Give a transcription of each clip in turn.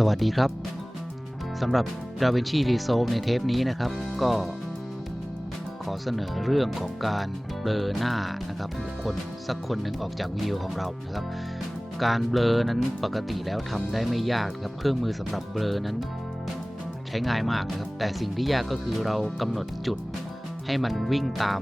สวัสดีครับสำหรับ DaVinci Resolve ในเทปนี้นะครับ ก็ขอเสนอเรื่องของการเบลอหน้านะครับบุคคลสักคนหนึ่งออกจากวิดีโอของเรานะครับ การเบลอนั้นปกติแล้วทำได้ไม่ยากครับเครื่องมือสำหรับเบลอนั้นใช้ง่ายมากนะครับ แต่สิ่งที่ยากก็คือเรากำหนดจุดให้มันวิ่งตาม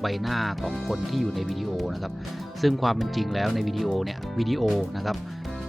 ใบหน้าของคนที่อยู่ในวิดีโอนะครับ ซึ่งความเป็นจริงแล้วในวิดีโอเนี่ยวิดีโอนะครับ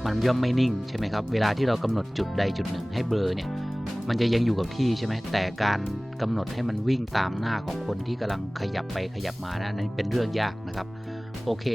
มันย่อมไม่นิ่งใช่ไหมครับ เวลาที่เรากำหนดจุดใดจุดหนึ่งให้เบลอเนี่ย มันจะยังอยู่กับที่ใช่ไหม แต่การกำหนดให้มันวิ่งตามหน้าของคนที่กำลังขยับไปขยับมานะนั้นเป็นเรื่องยากนะครับ โอเค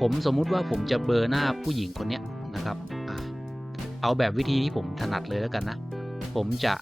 ผมสมมุติว่าผมจะเบลอหน้าผู้หญิงคนนี้นะครับ เอาแบบวิธีที่ผมถนัดเลยแล้วกันนะ ผมจะ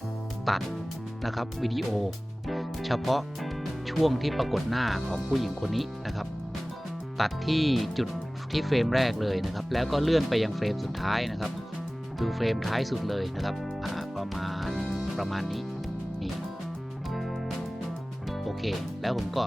ตัดนะครับวิดีโอ เฉพาะช่วงที่ปรากฏหน้าของผู้หญิงคนนี้นะครับ ตัดที่จุด ที่เฟรมแรกเลยนะครับ แล้วก็เลื่อนไปยังเฟรมสุดท้ายนะครับ ดูเฟรมท้ายสุดเลยนะครับประมาณประมาณนี้นี่โอเค แล้วผมก็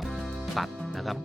ตัดนะครับ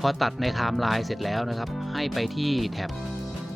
พอตัดในไทม์ไลน์เสร็จแล้วนะครับ ให้ไปที่แท็บ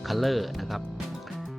Color นะครับ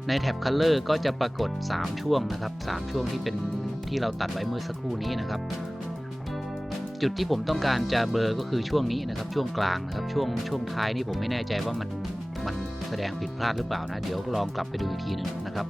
ในแท็บ Color ก็จะปรากฏ 3 ช่วงนะครับ 3 ช่วงที่เป็นที่เราตัดไว้เมื่อสักครู่นี้นะครับ จุดที่ผมต้องการจะเบลอก็คือช่วงนี้นะครับ ช่วงกลางนะครับ ช่วงช่วงท้ายนี่ผมไม่แน่ใจว่ามันมันแสดงผิดพลาดหรือเปล่านะ เดี๋ยวลองกลับไปดูอีกทีหนึ่งนะครับ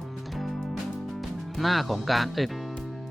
หน้าของการเอ้ย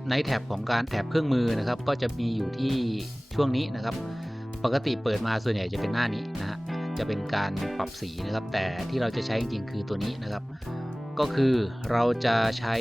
ในแท็บของการแท็บเครื่องมือนะครับ ก็จะมีอยู่ที่ช่วงนี้นะครับ ปกติเปิดมาส่วนใหญ่จะเป็นหน้านี้นะฮะจะเป็นการปรับสีนะครับ แต่ที่เราจะใช้จริงๆคือตัวนี้นะครับ ก็คือเราจะใช้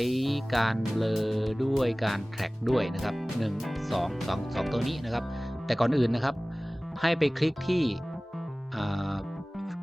การเบลอด้วยการแทร็กด้วยนะครับ 1 2 2 2 ตัวนี้นะครับ แต่ก่อนอื่นนะครับ ให้ไปคลิกที่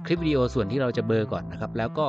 คลิปวิดีโอส่วนที่เราจะเบลอก่อนนะครับ แล้วก็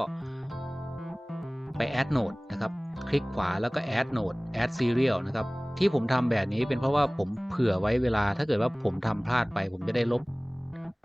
ไป add node นะครับ คลิกขวาแล้วก็ add node add serial นะครับ ที่ผมทำแบบนี้เป็นเพราะว่าผมเผื่อไว้เวลาถ้าเกิดว่าผมทำพลาดไป ผมจะได้ลบ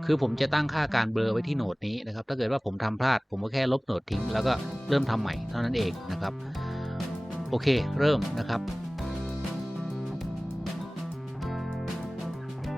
คือผมจะตั้งค่าการเบลอไว้ที่โหนดนี้นะครับ ถ้าเกิดว่าผมทำพลาด ผมก็แค่ลบโหนดทิ้ง แล้วก็เริ่มทำใหม่เท่านั้นเองนะครับ โอเค เริ่มนะครับ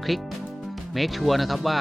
คลิก make sure นะครับว่า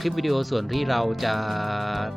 คลิปวิดีโอส่วนที่เราจะ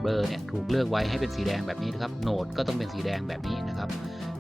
เบลอเนี่ยถูกเลือกไว้ให้เป็นสีแดงแบบนี้นะครับ โหนดก็ต้องเป็นสีแดงแบบนี้นะครับ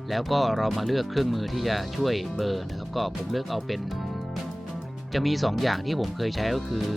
แล้วก็เรามาเลือกเครื่องมือที่จะช่วยเบลอนะครับ ก็ผมเลือกเอาเป็น จะมี 2 อย่างที่ผมเคยใช้ก็คือ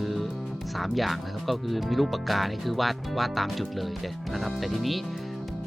3 อย่างนะครับ ก็คือมีรูปปากกานี่คือวาดวาดตามจุดเลยแต่นะครับ แต่ทีนี้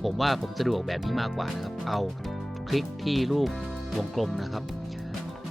ผมว่าผมสะดวกแบบนี้มากกว่านะครับ เอาคลิกที่รูปวงกลมนะครับ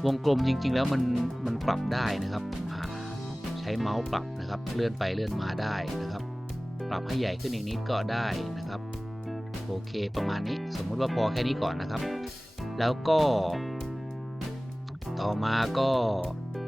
วงกลมจริง ๆ แล้วมันมันปรับได้นะครับ ใช้เมาส์ปรับนะครับ เลื่อนไปเลื่อนมาได้นะครับ ปรับให้ใหญ่ขึ้นอีกนิดก็ได้นะครับโอเคประมาณนี้สมมุติว่าพอแค่นี้ก่อนนะครับ แล้วก็ ต่อมาก็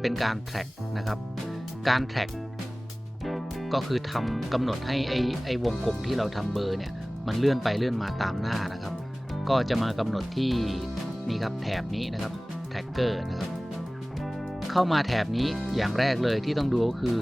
เป็นการแทร็กนะครับ การแทร็ก ก็คือทำกำหนดให้ไอไอวงกลมที่เราทำเบอร์เนี่ยมันเลื่อนไปเลื่อนมาตามหน้านะครับ ก็จะมากำหนดที่นี่ครับแถบนี้นะครับแท็กเกอร์นะครับเข้ามาแถบนี้อย่างแรกเลยที่ต้องดูก็คือ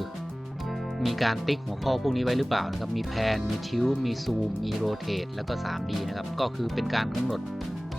มีการติ๊กหัวข้อพวกนี้ไว้หรือเปล่านะครับมีแพนมีทิวมีซูมมีโรเตทแล้วก็ 3D นะครับก็คือเป็นการกำหนด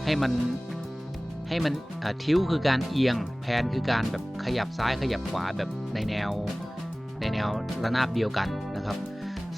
ให้มันให้มันทิวคือการเอียงแพนคือการแบบขยับซ้ายขยับขวาแบบในแนว ในแนวระนาบเดียวกันนะครับ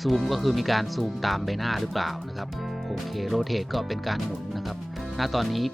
ซูมก็คือมีการซูมตามใบหน้าหรือเปล่านะครับโอเคโรเตทก็เป็นการหมุนนะครับ ณตอนนี้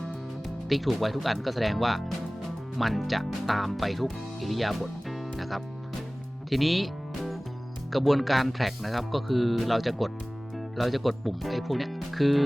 ติ๊กถูกไว้ทุกอันก็แสดงว่ามันจะตามไปทุกอิริยาบถนะครับ ทีนี้กระบวนการแทร็กนะครับก็คือเราจะกดเราจะกดปุ่มไอ้พวกนี้คือ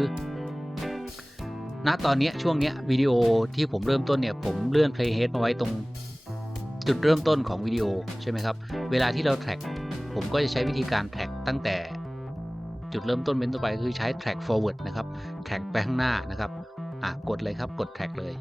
ณตอนนี้ช่วงนี้วิดีโอที่ผมเริ่มต้นเนี่ยผมเลื่อน playhead มาไว้ตรง จุดเริ่มต้นของวิดีโอใช่ไหมครับ เวลาที่เราแทร็ก ผมก็จะใช้วิธีการแทร็กตั้งแต่จุดเริ่มต้นเป็นต้นไปคือใช้ track forward นะครับแท็กไปข้างหน้านะครับ อะ กดเลยครับ กดแทร็กเลย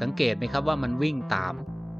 สังเกตไหมครับว่ามันวิ่งตาม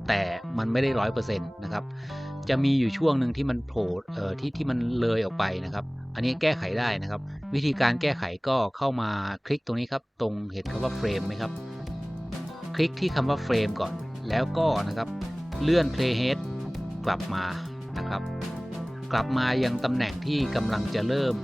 แต่มันไม่ได้ร้อยเปอร์เซ็นต์นะครับ จะมีอยู่ช่วงหนึ่งที่มันโผล่ เอ่อ ที่ที่มันเลยออกไปนะครับ อันนี้แก้ไขได้นะครับ วิธีการแก้ไขก็เข้ามาคลิกตรงนี้ครับ ตรงเห็นคำว่าเฟรมไหมครับ คลิกที่คำว่าเฟรมก่อน แล้วก็นะครับเลื่อน playhead กลับมานะครับ กลับมายังตำแหน่งที่กำลังจะเริ่ม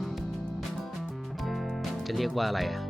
จะเรียกว่าอะไรอะ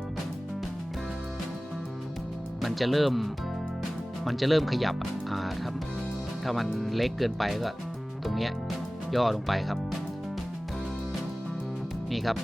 มันจะเริ่มมันจะเริ่มขยับอ่าถ้าถ้ามันเล็กเกินไปก็ตรงเนี้ยย่อลงไปครับ นี่ครับ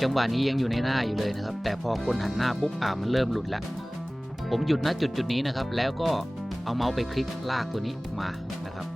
จจังหวะนี้ยังอยู่ในหน้าอยู่เลยนะครับ แต่พอคนหันหน้าปุ๊บอ่ามันเริ่มหลุดแล้ว ผมหยุดณจุดจุดนี้นะครับ แล้วก็เอาเมาส์ไปคลิกลากตัวนี้มานะครับ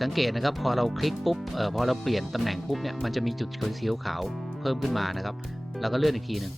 สังเกตนะครับพอเราคลิกปุ๊บเอ่อพอเราเปลี่ยนตำแหน่งปุ๊บเนี่ยมันจะมีจุดสีขาวเพิ่มขึ้นมานะครับเราก็เลื่อนอีกทีหนึ่ง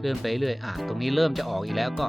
เลื่อนไปเรื่อยอะตรงนี้เริ่มจะออกอีกแล้วก็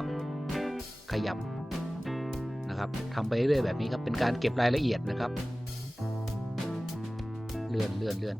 ขยับนะครับทำไปเรื่อยแบบนี้ครับเป็นการเก็บรายละเอียดนะครับ เลื่อนเลื่อนเลื่อน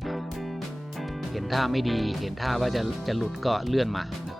เห็นท่าไม่ดี เห็นท่าว่าจะจะหลุดก็เลื่อนมานะค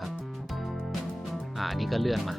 รับ อ่านนี้ก็เลื่อนมา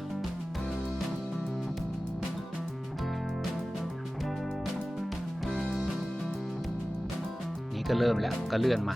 นี่ก็เริ่มแล้วก็เลื่อนมา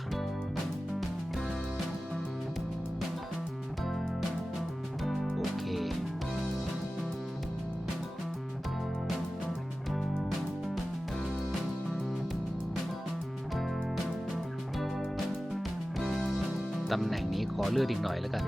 โอเคตำแหน่งนี้ขอเลื่อนอีกหน่อยแล้วกัน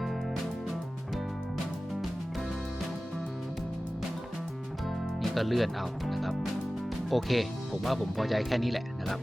ก็เลื่อนเอานะครับโอเค ผมว่าผมพอใจแค่นี้แหละนะครับ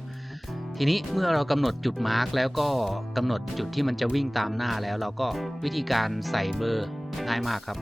ทีนี้เมื่อเรากำหนดจุดมาร์กแล้วก็กำหนดจุดที่มันจะวิ่งตามหน้าแล้ว เราก็วิธีการใส่เบอร์ง่ายมากครับ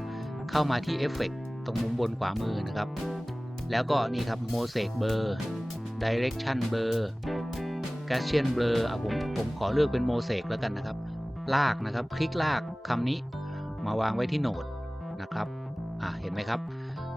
เข้ามาที่เอฟเฟกตรงมุมบนขวามือนะครับ แล้วก็นี่ครับโมเสกเบอร์ดิเรกชันเบอร์ก a เชียนเบอร์อะผมผมขอเลือกเป็นโมเสกแล้วกันนะครับ ลากนะครับ คลิกลากคำนี้มาวางไว้ที่โหนดนะครับอ่าเห็นไหมครับ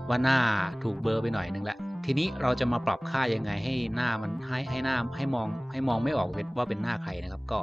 ว่าหน้าถูกเบลอร์ไปหน่อยนึงแล้วทีนี้เราจะมาปรับค่ายังไงให้หน้ามันให้ให้หน้าให้มองให้มองไม่ออกว่าเป็นหน้าใครนะครับ ก็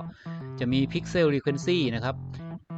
จะมี Pixel Frequency นะครับ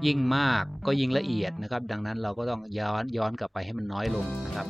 ยิ่งมากก็ยิ่งละเอียดนะครับ ดังนั้นเราก็ต้องย้อนย้อนกลับไปให้มันน้อยลงนะครับ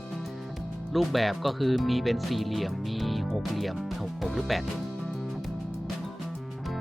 รูปแบบก็คือมีเป็นสี่เหลี่ยมมีหกเหลี่ยมหกหกหรือแปดเหลี่ยม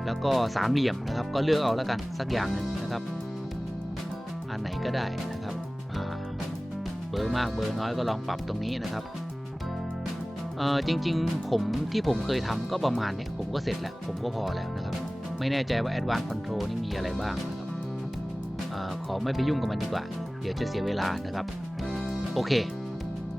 แล้วก็สามเหลี่ยมนะครับ ก็เลือกเอาแล้วกันสักอย่างหนึ่งนะครับ อันไหนก็ได้นะครับ บอร์มากเบอร์น้อยก็ลองปรับตรงนี้นะครับเออจริง ๆ ผมที่ผมเคยทำก็ประมาณเนี้ยผมก็เสร็จแล้ว ผมก็พอแล้วนะครับ ไม่แน่ใจว่า Advanced Control นี่มีอะไรบ้างนะครับเออขอไม่ไปยุ่งกับมันดีกว่า เดี๋ยวจะเสียเวลานะครับ โอเค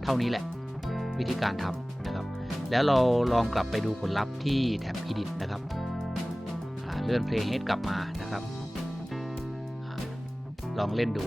เท่านี้แหละ วิธีการทำนะครับ แล้วเราลองกลับไปดูผลลัพธ์ที่แท็บ Edit นะครับเลื่อน Playhead กลับมานะครับอลองเล่นดู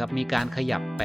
ครับมีการขยับไป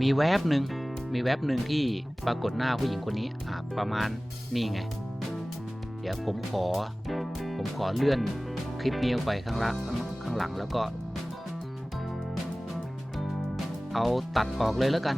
มีแวบหนึ่งมีแวบหนึ่งที่ปรากฏหน้าผู้หญิงคนนี้อ่าประมาณนี่ไง เดี๋ยวผมขอ ผมขอเลื่อนคลิปนี้ออกไปข้างล่างข้างข้างหลังแล้วก็ เอาตัดออกเลยแล้วกัน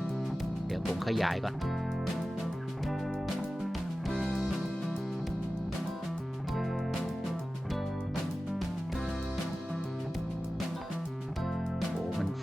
เดี๋ยวผมขยายก่อน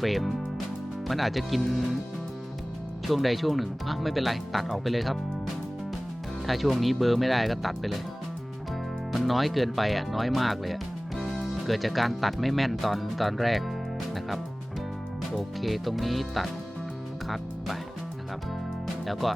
เฟรม มันอาจจะกินช่วงใดช่วงหนึ่งอะไม่เป็นไรตัดออกไปเลยครับ ถ้าช่วงนี้เบอร์ไม่ได้ก็ตัดไปเลย มันน้อยเกินไปอะน้อยมากเลยอะเกิดจากการตัดไม่แม่นตอนตอนแรกนะครับ โอเคตรงนี้ตัดคัดไปนะครับ แล้วก็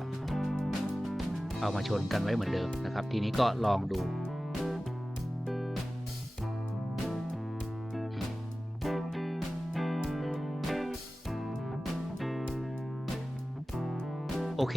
เอามาชนกันไว้เหมือนเดิมนะครับ ทีนี้ก็ลองดู โอเค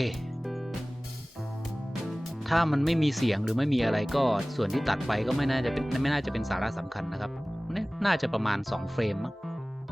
ถ้ามันไม่มีเสียงหรือไม่มีอะไรก็ส่วนที่ตัดไปก็ไม่น่าจะเป็นไม่น่าจะเป็นสาระสำคัญนะครับเนี่ยน่าจะประมาณ 2 เฟรม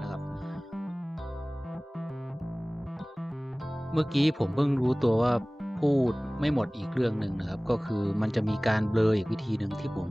นะครับ เมื่อกี้ผมเพิ่งรู้ตัวว่าพูดไม่หมดอีกเรื่องหนึ่งนะครับ ก็คือมันจะมีการเบลออีกวิธีหนึ่งที่ผม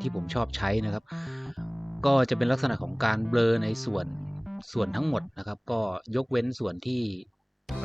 ที่ผมชอบใช้นะครับ ก็จะเป็นลักษณะของการเบลอในส่วนส่วนทั้งหมดนะครับ ก็ยกเว้นส่วนที่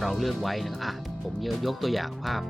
เราเลือกไว้นะครับอะผมยกตัวอย่างภาพ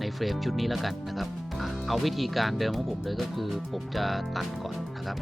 ในเฟรมชุดนี้แล้วกันนะครับอะเอาวิธีการเดิมของผมเลยก็คือ ผมจะตัดก่อนนะครับ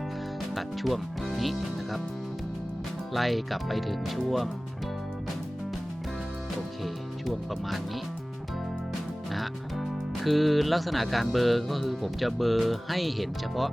ตัดช่วงนี้นะครับ ไล่กลับไปถึงช่วงโอเคช่วงประมาณนี้นะฮะคือลักษณะการเบอร์ก็คือผมจะเบอร์ให้เห็นเฉพาะ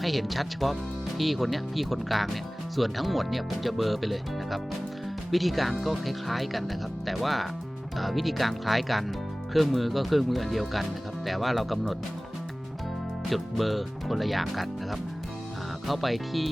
ให้เห็นชัดเฉพาะพี่คนเนี้ยพี่คนกลางเนี่ยส่วนทั้งหมดเนี่ยผมจะเบอร์ไปเลยนะครับ วิธีการก็คล้าย ๆกันนะครับ แต่ว่าวิธีการคล้ายกันเครื่องมือก็เครื่องมืออันเดียวกันนะครับ แต่ว่าเรากำหนดจุดเบอร์คนละอย่างกันนะครับเข้าไปที่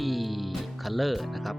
color นะครับ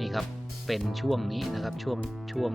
นี่ครับเป็นช่วงนี้นะครับช่วงช่วง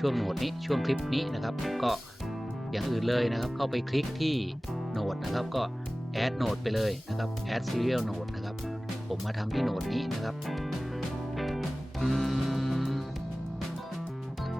ช่วงโหมดนี้ช่วงคลิปนี้นะครับ ก็อย่างอื่นเลยนะครับ เข้าไปคลิกที่โหนดนะครับ ก็ add node ไปเลยนะครับ add serial node นะครับ ผมมาทำที่โหนดนี้นะครับ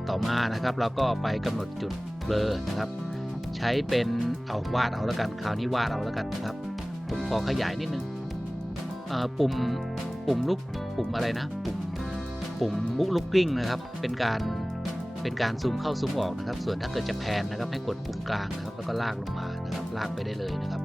ต่อมานะครับเราก็ไปกำหนดจุดเบลอนะครับ ใช้เป็นเอาวาดเอาแล้วกันคราวนี้วาดเอาแล้วกันนะครับ ผมขอขยายนิดนึงปุ่มปุ่มลูกปุ่มอะไรนะ ปุ่มปุ่มมุกลูกกลิ้งนะครับ เป็นการเป็นการซูมเข้าซูมออกนะครับ ส่วนถ้าเกิดจะแพนนะครับ ให้กดปุ่มกลางนะครับ แล้วก็ลากลงมานะครับ ลากไปได้เลยนะครับ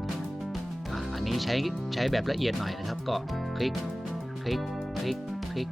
อันนี้ใช้ใช้แบบละเอียดหน่อยนะครับ ก็คลิกคลิก คลิก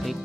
คลิก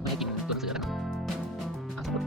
ไม่ให้กินตัวเสือนะครับอะสมมติ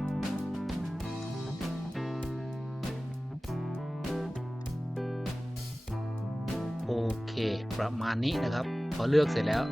โอเคประมาณนี้นะครับ พอเลือกเสร็จแล้ว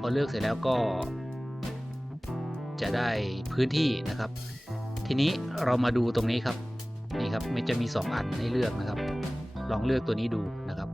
พอเลือกเสร็จแล้วก็ จะได้พื้นที่นะครับ ทีนี้เรามาดูตรงนี้ครับนี่ครับมันจะมี 2 อันให้เลือกนะครับ ลองเลือกตัวนี้ดูนะครับ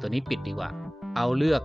ตัวนี้ปิดดีกว่า เอาเลือก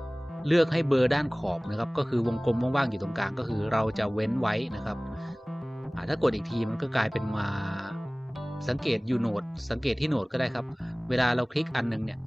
เลือกให้เบอร์ด้านขอบนะครับ ก็คือวงกลมว่างๆอยู่ตรงกลางก็คือเราจะเว้นไว้นะครับถ้ากดอีกทีมันก็กลายเป็นมาสังเกตอยู่โหนด สังเกตที่โหนดก็ได้ครับ เวลาเราคลิกอันหนึงเนี่ย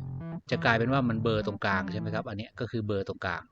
จะกลายเป็นว่ามันเบอร์ตรงกลางใช่ไหมครับ อันนี้ก็คือเบอร์ตรงกลาง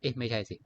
เอ๊ะไม่ใช่สิ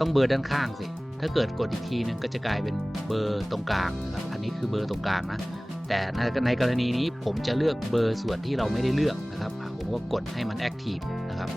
ต้องเบอร์ด้านข้างสิ ถ้าเกิดกดอีกทีนึงก็จะกลายเป็นเบอร์ตรงกลางนะครับ อันนี้คือเบอร์ตรงกลางนะ แต่ในในกรณีนี้ผมจะเลือกเบอร์ส่วนที่เราไม่ได้เลือกนะครับ ผมก็กดให้มันแอคทีฟนะครับ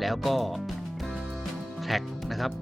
แล้วก็แท็กนะครับ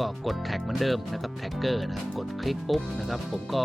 ก็กดแท็กเหมือนเดิมนะครับแท็กเกอร์นะครับ กดคลิกปุ๊บนะครับ ผมก็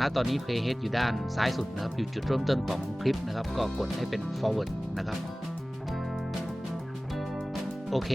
ณตอนนี้ playhead อยู่ด้านซ้ายสุดนะครับ อยู่จุดเริ่มต้นของคลิปนะครับ ก็กดให้เป็น forward นะครับ โอเค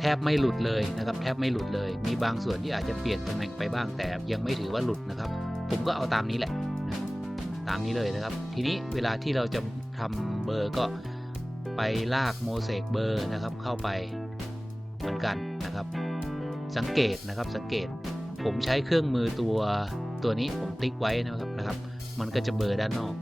แทบไม่หลุดเลยนะครับ แทบไม่หลุดเลย มีบางส่วนที่อาจจะเปลี่ยนตำแหน่งไปบ้างแต่ยังไม่ถือว่าหลุดนะครับ ผมก็เอาตามนี้แหละนะตามนี้เลยนะครับ ทีนี้เวลาที่เราจะทำเบอร์ก็ไปลากโมเสกเบอร์นะครับ เข้าไปเหมือนกันนะครับ สังเกตนะครับสังเกต ผมใช้เครื่องมือตัวตัวนี้ผมติ๊กไว้นะครับนะครับ มันก็จะเบอร์ด้านนอก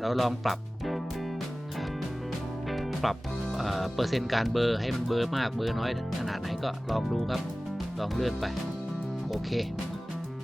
เราลองปรับ ปรับเปอร์เซ็นต์การเบอร์ให้มันเบอร์มากเบอร์น้อยขนาดไหนก็ลองดูครับ ลองเลื่อนไป โอเค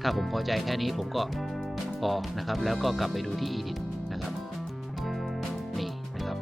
ถ้าผมพอใจแค่นี้ผมก็พอนะครับ แล้วก็กลับไปดูที่ edit นะครับ นี่นะครับ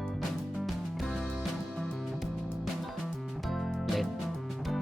เล่น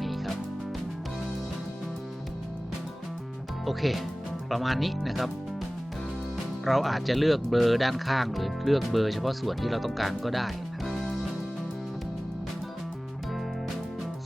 นี่ครับ โอเค ประมาณนี้นะครับเราอาจจะเลือกเบลอด้านข้างหรือเลือกเบลอเฉพาะส่วนที่เราต้องการก็ได้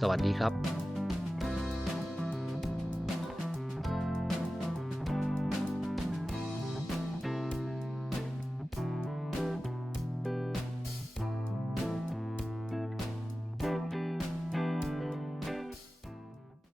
สวัสดีครับ